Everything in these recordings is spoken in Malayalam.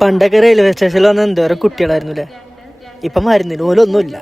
പണ്ടൊക്കെ റെയിൽവേ സ്റ്റേഷനിൽ വന്ന എന്തോരം കുട്ടികളായിരുന്നു അല്ലേ ഇപ്പൊ മരുന്നിന് പോലും ഒന്നുമില്ല.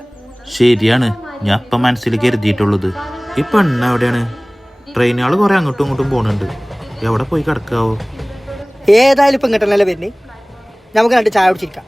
ശരിയാണ്. ഞാൻ ഇപ്പൊ മനസ്സിൽ കരുതിയിട്ടുള്ളത്. ഇപ്പൊ അണ്ണ എവിടെയാണ്? ട്രെയിനുകൾ കൊറേ അങ്ങോട്ടും ഇങ്ങോട്ടും പോണുണ്ട്. എവിടെ പോയി കിടക്കാവോ? ഏതായാലും ഇപ്പൊ ഇങ്ങോട്ടല്ലേ വരുന്നേ? നമുക്ക് രണ്ട് ചായ കുടിച്ചിരിക്കാം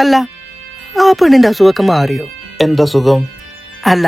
അല്ല ആ പെണ്ണിന്റെ അസുഖമൊക്കെ മാറിയോ? എന്താ സുഖം? അല്ല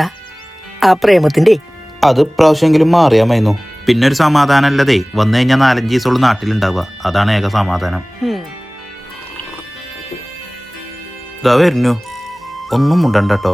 ആ പ്രേമത്തിന്റെ അത് പ്രാവശ്യമെങ്കിലും മാറിയാമായിരുന്നു. പിന്നെ ഒരു സമാധാനം അല്ലതേ വന്നു കഴിഞ്ഞാൽ നാലഞ്ച് ദിവസമുള്ള നാട്ടിലുണ്ടാവുക. അതാണ് ഏക സമാധാനം. ഇതാ വരുന്നു. ഒന്നും മുണ്ടണ്ട കേട്ടോ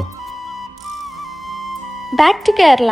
ബാക്ക് ടു കേരള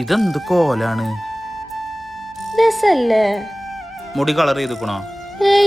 ഇതെന്ത് കോലാണ്? രസല്ലേ? മുടി കളർ ചെയ്തുക്കണോ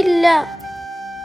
ഇല്ല.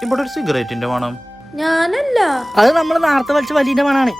ഇവിടെ ഒരു സിഗരറ്റിന്റെ മണം. ഞാനല്ല. അത് നമ്മൾ നേരത്തെ വലിച്ച വലിയ മണാണ്.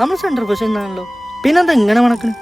നമ്മൾ സെന്റർ ബസ് എന്നാണല്ലോ പിന്നെന്താ ഇങ്ങനെ മണക്കണ്?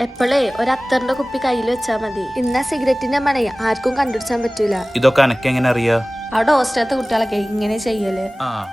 എപ്പോഴേ ഒരു അത്തറിന്റെ കുപ്പി കയ്യിൽ വെച്ചാ മതി. ഇന്ന സിഗരറ്റിന്റെ മണയെ ആർക്കും കണ്ടുപിടിച്ചാൻ പറ്റൂല. ഇതൊക്കെ അനക്ക് എങ്ങനെ അറിയാ? അവിടെ ഹോസ്റ്റലത്തെ കുട്ടികളൊക്കെ ഇങ്ങനെ ചെയ്യൽ. ആ.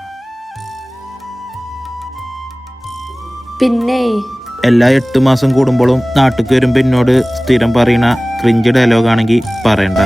പിന്നെ എല്ലാ എട്ട് മാസം കൂടുമ്പോഴും നാട്ടിൽ വരുമ്പോ എന്നോട് സ്ഥിരം പറയുന്ന ക്രിഞ്ച് ഡയലോഗ് ആണെങ്കിൽ പറയണ്ട.